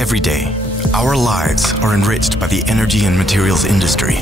Every day, our lives are enriched by the energy and materials industry.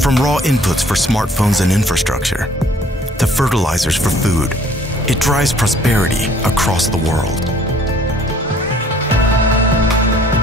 From raw inputs for smartphones and infrastructure to fertilizers for food, it drives prosperity across the world.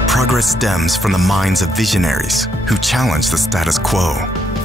Progress stems from the minds of visionaries who challenge the status quo.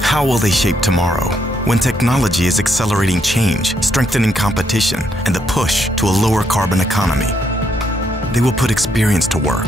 How will they shape tomorrow when technology is accelerating change, strengthening competition, and the push to a lower carbon economy? They will put experience to work,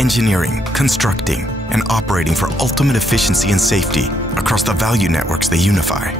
engineering, constructing, and operating for ultimate efficiency and safety across the value networks they unify.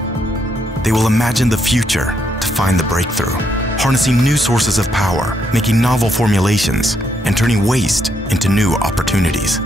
They will imagine the future to find the breakthrough, harnessing new sources of power, making novel formulations, and turning waste into new opportunities.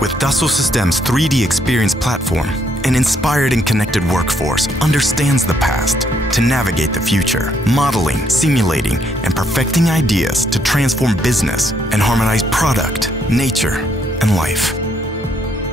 With Dassault Systèmes 3D Experience platform, an inspired and connected workforce understands the past to navigate the future, modeling, simulating, and perfecting ideas to transform business and harmonize product, nature, and life.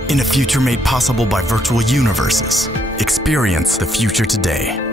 In a future made possible by virtual universes, experience the future today